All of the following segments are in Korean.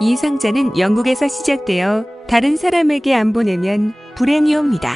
이 상자는 영국에서 시작되어 다른 사람에게 안 보내면 불행이 옵니다.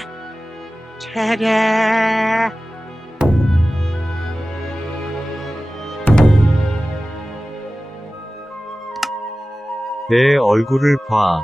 내 얼굴을 봐.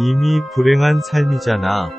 이미 불행한 삶이잖아.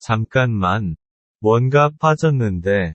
잠깐만. 뭔가 빠졌는데.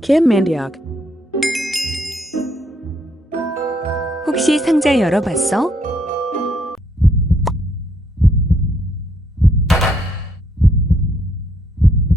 Kim Mandiok. 혹시 상자 열어봤어?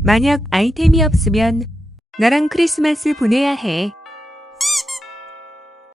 만약 아이템이 없으면 나랑 크리스마스 보내야 해.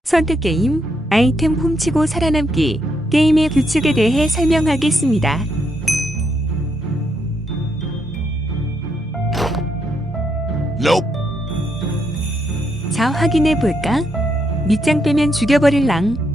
선택 게임, 아이템 훔치고 살아남기, 게임의 규칙에 대해 설명하겠습니다. 자, 확인해 볼까? 밑장 빼면 죽여버릴 랑.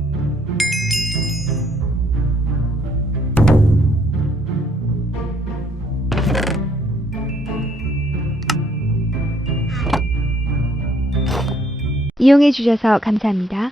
이용해 주셔서 감사합니다.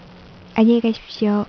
안녕히 가십시오.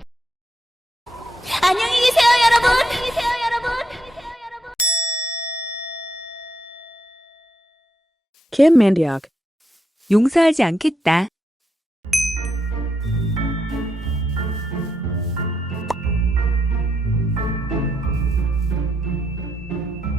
안녕히 계세요, 여러분. 안녕히 계세요, 여러분. Kim Mandiok. 용서하지 않겠다.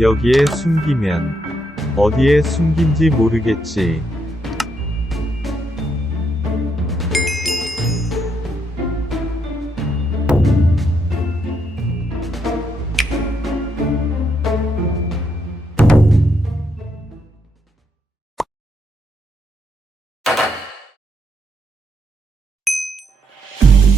여기에 숨기면 어디에 숨긴지 모르겠지.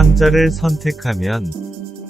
상자를 선택하면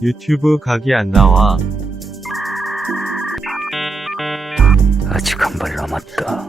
유튜브 각이 안 나와. 아직 한 발 남았다.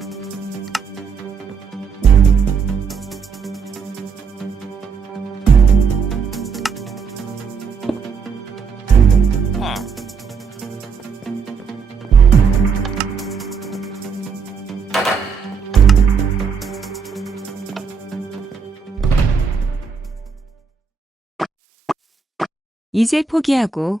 이제 포기하고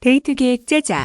데이트 계획 짜자.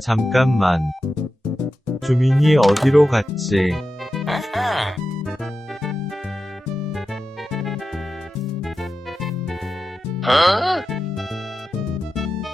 잠깐만. 주민이 어디로 갔지?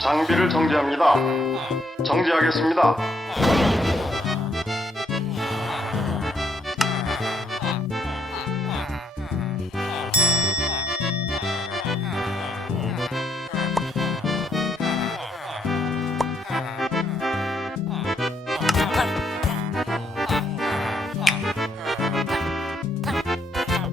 장비를 정지합니다. 정지하겠습니다.